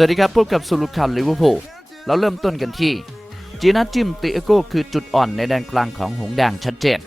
สวัสดีครับพบกับสุลุคันลิเวอร์พูลเราเริ่มต้นกันที่จีนัทจิมติเอโกคือจุดอ่อนในแดนกลางของหงแดงชัดเจน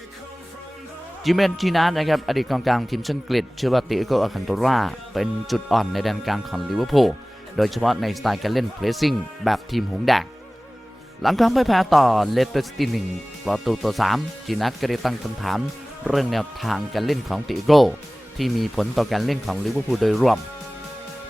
จิเมนจีนัทนะครับอดีตกองกลางทีมชาติอังกฤษเชื่อว่าติเอโกอาคันโตราเป็นจุดอ่อนในแดนกลางของลิเวอร์พูลโดยเฉพาะในสไตล์การเล่นเพรสซิ่งแบบทีมหงแดงหลังความพ่ายแพ้ต่อเลสเตอร์ซิตี้หนึ่งประตูต่อ3จีนัทก็ได้ตั้งคำถามเรื่องแนวทางการเล่นของติเอโกที่มีผลต่อการเล่นของลิเวอร์พูลโดยรวม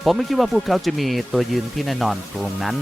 ผมไม่คิดว่าพวกเขาจะมีตัวยืนที่แน่นอนตรงนั้น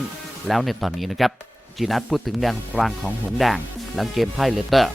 แล้วในตอนนี้นะครับจีนัทพูดถึงแดนกลางของหงแดงหลังเกมไพ่เลเตอร์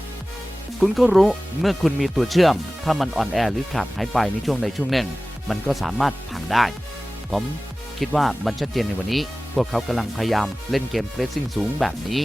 คุณก็รู้เมื่อคุณมีตัวเชื่อม ถ้ามันอ่อนแอหรือขาดหายไปในช่วงใดช่วงหนึ่ง มันก็สามารถพังได้ ผมคิดว่ามันชัดเจนในวันนี้ พวกเขากำลังพยายามเล่นเกมเพรสซิ่งสูงแบบนี้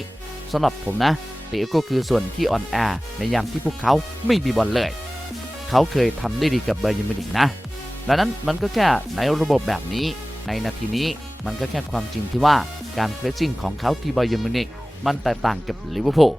สำหรับผมนะเตะก็คือส่วนที่อ่อนแอในยามที่พวกเขาไม่มีบอลเลย เขาเคยทำได้ดีกับเบอร์ยิมินิกนะ ดังนั้นมันก็แค่ในระบบแบบนี้ ในนาทีนี้มันก็แค่ความจริงที่ว่าการเพรสซิ่งของเขาที่ไบเยอร์มิวนิกมันแตกต่างกับลิเวอร์พูล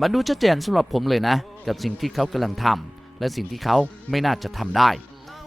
มันดูชัดเจนสำหรับผมเลยนะ กับสิ่งที่เขากำลังทำและสิ่งที่เขาไม่น่าจะทำได้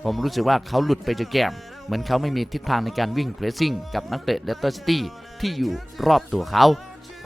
ผมรู้สึกว่าเขาหลุดไปจากแกมเหมือนเขาไม่มีทิศทางในการวิ่งเพรสซิ่งกับนักเตะเลสเตอร์ซิตี้ที่อยู่รอบตัวเขา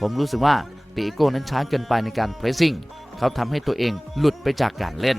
ผมรู้สึกว่าติโก้นั้นช้าเกินไปในการเพรสซิ่งเขาทำให้ตัวเองหลุดไปจากการเล่น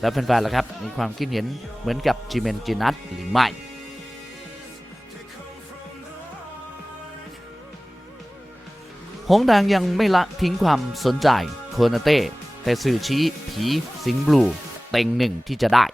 แล้วแฟนๆล่ะครับ มีความคิดเห็นเหมือนกับจิเมนจินัทหรือไม่หงส์แดงยังไม่ละทิ้งความสนใจโคนาเต้ แต่สื่อชี้ผีสิงบลูเต็งหนึ่งที่จะได้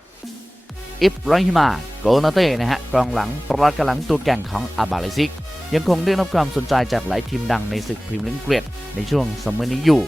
อิบราฮิมาโกนาเต้นะฮะกองหลังประกำลังตัวแก่งของอาบาเลซิก ยังคงได้รับความสนใจจากหลายทีมดังในศึกพรีเมียร์ลีกอังกฤษในช่วงซัมเมอร์นี้อยู่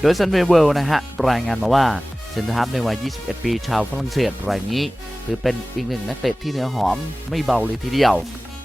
โดยซันเวเวลนะฮะรายงานมาว่า เซนเตอร์ฮาร์ฟในวัย 21 ปีชาวฝรั่งเศสรายนี้ ถือเป็นอีกหนึ่งนักเตะที่เนื้อหอมไม่เบาเลยทีเดียว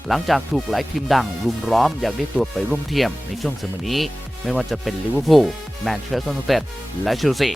หลังจากถูกหลายทีมดังรุมร้อมอยากได้ตัวไปร่วมเทียมในช่วงสมัยนี้ ไม่ว่าจะเป็นลิเวอร์พูลแมนเชสเตอร์ยูไนเต็ดและเชลซี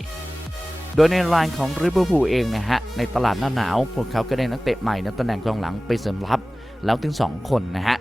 โดยในไลน์ของลิเวอร์พูลเองนะฮะ ในตลาดหน้าหนาว พวกเขาก็ได้นักเตะใหม่ในตำแหน่งกองหลังไปเสริมทัพแล้วถึง 2 คนนะฮะ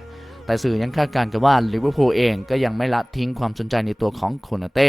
แต่สื่อยังคาดการณ์กันว่าลิเวอร์พูลเองก็ยังไม่ละทิ้งความสนใจในตัวของโคนาเต้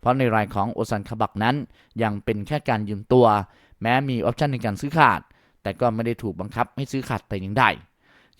เพราะในรายของโอซันคาบักนั้น ยังเป็นแค่การยืมตัว แม้มีออปชันในการซื้อขาด แต่ก็ไม่ได้ถูกบังคับให้ซื้อขาดแต่อย่างใด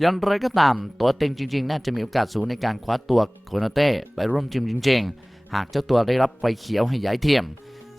อย่างไรก็ตามตัวเต็งจริง ๆ น่าจะมีโอกาสสูงในการคว้าตัวโคนาเต้ไปร่วมทีมจริง ๆ หากเจ้าตัวได้รับไฟเขียวให้ย้ายเทียม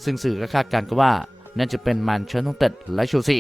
ซึ่งสื่อก็คาดการณ์กันว่าน่าจะเป็นแมนเชสเตอร์ยูไนเต็ดและเชลซี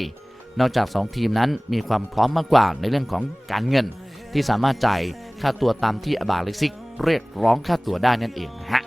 นอกจาก 2 ทีมนั้นมีความพร้อมมากกว่าในเรื่องของการเงิน ที่สามารถจ่ายค่าตัวตามที่อบาลิซิก เรียกร้องค่าตัวได้นั่นเองนะฮะ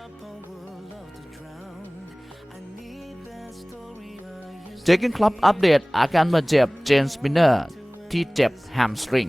เจเกนคลับอัปเดตอาการบาดเจ็บเจนส์มินเนอร์ที่เจ็บแฮมสตริง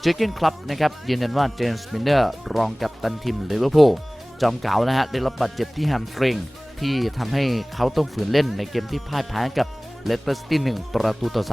เจเกนคลับนะครับยืนยันว่าเจนส์มินเนอร์รองกับตันทีมลิเวอร์พูลจอมเก่านะฮะได้รับบาดเจ็บที่แฮมสตริงที่ทำให้เขาต้องฝืนเล่นในเกมที่พ่ายแพ้กับ เลสเตอร์ซิตี้1ประตูต่อ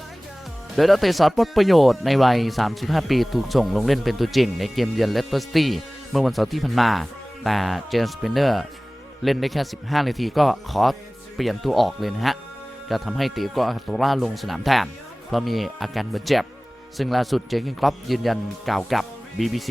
3 โดยนักเตะสอดปลดประโยชน์ในวัย 35 ปีถูกส่งลงเล่นเป็นตัวจริง ในเกมเยือนเลสเตอร์ซิตี้เมื่อวันเสาร์ที่ผ่านมา แต่เจนส์มินเนอร์เล่นได้แค่ 15 นาทีก็ขอเปลี่ยนตัวออกเลยนะฮะก็ทำให้ติโกอาคาโตราลงสนามแทน เพราะมีอาการบาดเจ็บ ซึ่งล่าสุดเจคกินครอปยืนยันกล่าวกับ BBC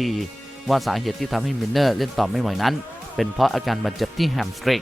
ว่าสาเหตุที่ทำให้มินเนอร์เล่นต่อไม่ไหวนั้น เป็นเพราะอาการบาดเจ็บที่แฮมสตริง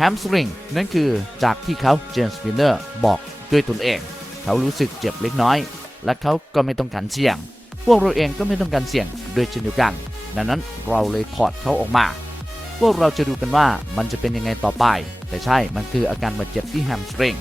แฮมสตริงนั่นคือจากที่เขาเจมส์มินเนอร์บอกด้วยตนเอง เขารู้สึกเจ็บเล็กน้อย และเขาก็ไม่ต้องการเสี่ยง พวกเราเองก็ไม่ต้องการเสี่ยงโดยเช่นเดียวกัน ดังนั้นเราเลยถอดเขาออกมา พวกเราจะดูกันว่ามันจะเป็นยังไงต่อไป แต่ใช่มันคืออาการบาดเจ็บที่แฮมสตริง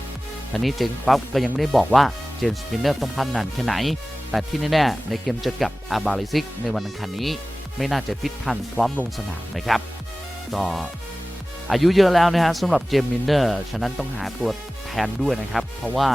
ทีนี้เจงปั๊บก็ยังไม่ได้บอกว่าเจนสปินเนอร์ต้องพักนานแค่ไหน แต่ที่แน่ๆในเกมเจะกับอาบาลิซิกในวันอังคารนี้ ไม่น่าจะฟิตทันพร้อมลงสนามนะครับ ก็ อายุเยอะแล้วนะฮะสำหรับเจมมินเนอร์ฉะนั้นต้องหาตัวแทนด้วยนะครับ เพราะว่า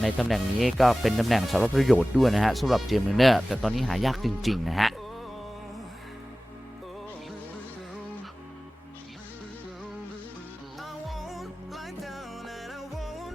ในตำแหน่งนี้ก็เป็นตำแหน่งสำหรับประโยชน์ด้วยนะฮะสำหรับเจมมินเนอร์แต่ตอนนี้หายากจริง ๆ นะฮะ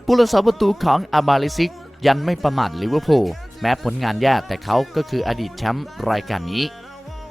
ผู้รักษาประตูของอาบาลิซิก ยันไม่ประมาทลิเวอร์พูลแม้ผลงานแย่แต่เขาก็คืออดีตแชมป์รายการนี้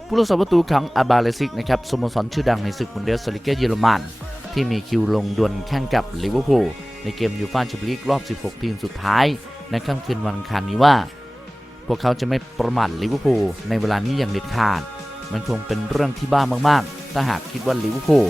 ผู้รักษาประตูของอาบาเลซิกนะครับสโมสรชื่อดังในศึกบุนเดสลิกาเยอรมัน ที่มีคิวลงดวลแข่งกับลิเวอร์พูลในเกมยูฟ่าแชมเปี้ยนลีกรอบ 16 ทีมสุดท้ายในค่ำคืนวันอังคารนี้ว่า พวกเขาจะไม่ประมาทลิเวอร์พูลในเวลานี้อย่างเด็ดขาด มันคงเป็นเรื่องที่บ้ามากๆ ถ้าหากคิดว่าลิเวอร์พูล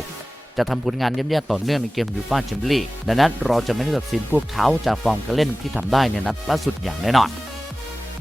จะทำผลงานย่ำแย่ต่อเนื่องในเกมยูฟ่าแชมเปี้ยนลีกดังนั้นเราจะไม่ได้ตัดสินพวกเขาจากฟอร์มการเล่นที่ทำได้ในนัดล่าสุดอย่างแน่นอน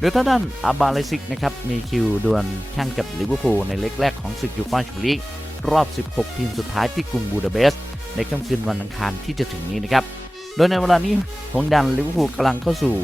ดยทาด้านอาบาเลซิกนะครับมีคิวดวลแข่งกับลิเวอร์พูลในเล็กแรกของศึกยูฟ่าแชมเปี้ยนลีกรอบ 16 ทีมสุดท้ายที่กรุงบูดาเปสต์ในค่ำคืนวันอังคารที่จะถึงนี้นะครับโดยในเวลานี้หงส์แดงลิเวอร์พูลกำลังเข้าสู่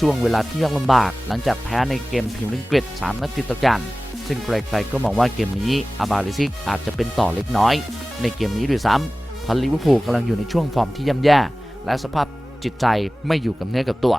ช่วงเวลาที่ยากลำบาก หลังจากแพ้ในเกมพรีเมียร์ลีกอังกฤษ3นัดติดต่อกัน ซึ่งใครๆก็มองว่าเกมนี้อาบาเลซิกอาจจะเป็นต่อเล็กน้อย ในเกมนี้ด้วยซ้ำเพราะลิเวอร์พูลกำลังอยู่ในช่วงฟอร์มที่ย่ำแย่ และสภาพจิตใจไม่อยู่กับเนื้อกับตัว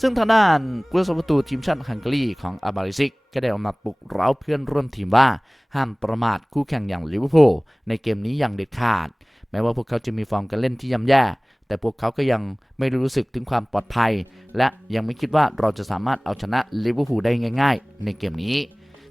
ซึ่งทางด้านกุศลประตูทีมชาติฮังการีของอาบาลิซิก ก็ได้ออกมาปลุกเร้าเพื่อนร่วมทีมว่า ห้ามประมาทคู่แข่งอย่างลิเวอร์พูลในเกมนี้อย่างเด็ดขาด แม้ว่าพวกเขาจะมีฟอร์มการเล่นที่ย่ำแย่ แต่พวกเขาก็ยังไม่รู้สึกถึงความปลอดภัย และยังไม่คิดว่าเราจะสามารถเอาชนะลิเวอร์พูลได้ง่าย ๆ ในเกมนี้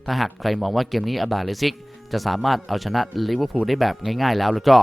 ถ้าหากใครมองว่าเกมนี้อาบาเลซิก จะสามารถเอาชนะลิเวอร์พูลได้แบบง่าย ๆ แล้วแล้วก็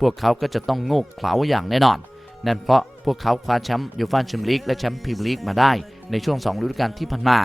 พวกเขาก็จะต้องโงกเขลาอย่างแน่นอน นั่นเพราะพวกเขาคว้าแชมป์ยูฟ่าแชมเปี้ยนลีกและแชมป์พรีเมียร์ลีกมาได้ในช่วง 2 ฤดูกาลที่ผ่านมา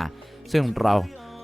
ซึ่งเรา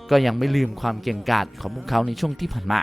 ก็ยังไม่ลืมความเก่งกาจของพวกเขาในช่วงที่ผ่านมา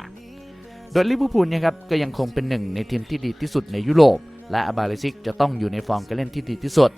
โดยลิเวอร์พูลนี่ยครับก็ยังคงเป็นหนึ่งในทีมที่ดีที่สุดในยุโรป และอาบาเลซิกจะต้องอยู่ในฟอร์มการเล่นที่ดีที่สุด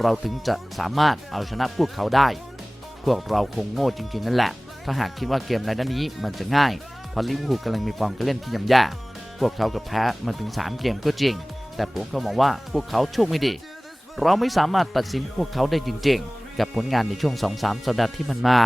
เราถึงจะสามารถเอาชนะพวกเขาได้ พวกเราคงโง่จริงๆนั่นแหละ ถ้าหากคิดว่าเกมในด้านนี้มันจะง่าย เพราะลิเวอร์พูลกำลังมีฟอร์มการเล่นที่ย่ำแย่ พวกเขากับแพ้มาถึง 3 เกมก็จริง แต่ผมก็มองว่าพวกเขาโชคไม่ดี เราไม่สามารถตัดสินพวกเขาได้จริง ๆ กับผลงานในช่วง 2-3 สัปดาห์ที่ผ่านมา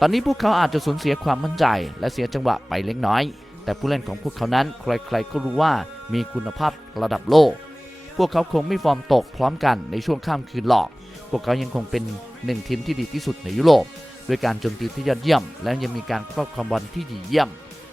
ตอนนี้พวกเขาอาจจะสูญเสียความมั่นใจ และเสียจังหวะไปเล็กน้อย แต่ผู้เล่นของพวกเขานั้นใครๆก็รู้ว่ามีคุณภาพระดับโลก พวกเขาคงไม่ฟอร์มตกพร้อมกันในช่วงข้ามคืนหรอก พวกเขายังคงเป็นหนึ่งทีมที่ดีที่สุดในยุโรปด้วยการโจมตีที่ยอดเยี่ยม และยังมีการครอบครองบอลที่ดีเยี่ยม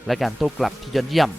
และการโต้กลับที่ยอดเยี่ยม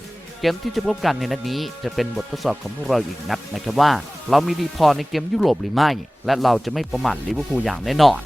เกมที่จะพบกันในนัดนี้จะเป็นบททดสอบของพวกเราอีกนัดนะครับว่า เรามีดีพอในเกมยุโรปหรือไม่ และเราจะไม่ประมาทลิเวอร์พูลอย่างแน่นอน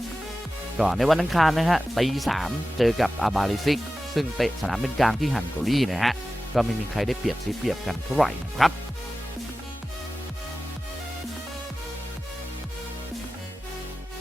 ก่อนในวันอังคารนะฮะตีสามเจอกับอาบาลิซิก ซึ่งเตะสนามเป็นกลางที่ฮังการีนะฮะก็ไม่มีใครได้เปรียบเสียเปรียบกันเท่าไหร่นะครับ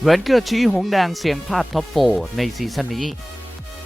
เวนเกอร์ชี้หงแดงเสียงพลาดท็อปโฟในซีซั่นนี้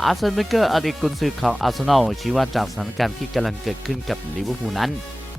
อาร์เซนเวนเกอร์อดีตกุนซือของอาร์เซนอลชี้ว่าจากสถานการณ์ที่กำลังเกิดขึ้นกับลิเวอร์พูลนั้น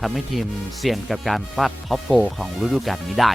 ทำให้ทีมเสี่ยงกับการพลาดท็อปโฟของฤดูกาลนี้ได้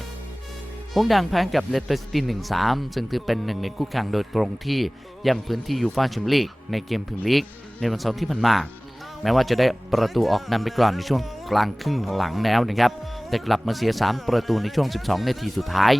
หงแดงแพ้กับเลสเตอร์ซิตี้ 1-3 ซึ่งถือเป็นหนึ่งในคู่แข่งโดยตรงที่ยังพื้นที่ยูฟ่าแชมเปี้ยนลีกในเกมพรีเมียร์ลีกในวันเสาร์ที่ผ่านมา แม้ว่าจะได้ประตูออกนำไปก่อนในช่วงกลางครึ่งหลังแล้วนะครับ แต่กลับมาเสีย 3 ประตูในช่วง 12 นาทีสุดท้าย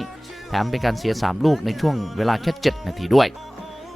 แถมเป็นการเสีย 3 ลูกในช่วงเวลาแค่ 7 นาทีด้วย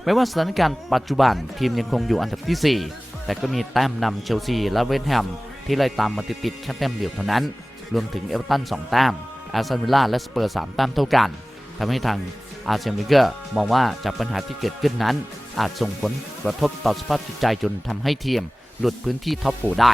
แม้ว่าสถานการณ์ปัจจุบันทีมยังคงอยู่อันดับที่ 4 แต่ก็มีแต้มนำเชลซีและเวสต์แฮมที่ไล่ตามมาติดๆแค่แต้มเดียวเท่านั้น รวมถึงเอเวอร์ตัน 2 แต้มแอสตันวิลล่าและสเปอร์ 3 แต้มเท่ากัน ทำให้ทางอาร์เซนวิเกอร์มองว่าจากปัญหาที่เกิดขึ้นนั้น อาจส่งผลกระทบต่อสภาพจิตใจจนทำให้ทีม หลุดพื้นที่ท็อปโฟได้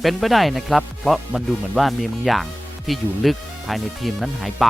เป็นไปได้นะครับ เพราะมันดูเหมือนว่ามีบางอย่างที่อยู่ลึกภายในทีมนั้นหายไป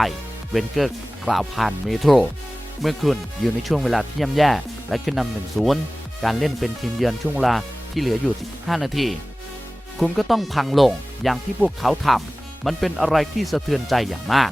เวนเกอร์กล่าวผ่านเมโทร เมื่อคุณอยู่ในช่วงเวลาที่ย่ำแย่ และขึ้นนำหนึ่งศูนย์การเล่นเป็นทีมเยือนช่วงเวลาที่เหลืออยู่ 15 นาที คุณก็ต้องพังลงอย่างที่พวกเขาทำมันเป็นอะไรที่สะเทือนใจอย่างมาก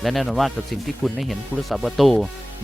และแน่นอนว่ากับสิ่งที่คุณได้เห็นผู้รักษาประตู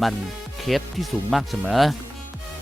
มันเคสที่สูงมากเสมอ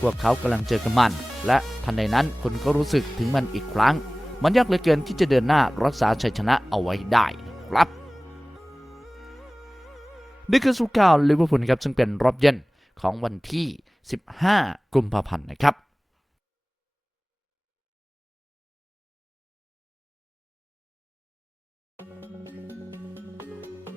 พวกเขากำลังเจอกับมัน และทันใดนั้นคุณก็รู้สึกถึงมันอีกครั้ง มันยากเหลือเกินที่จะเดินหน้ารักษาชัยชนะเอาไว้ได้ครับ นี่คือสุขาวลิเวอร์พูลครับซึ่งเป็นรอบเย็นของวันที่ 15 กุมภาพันธ์นะครับ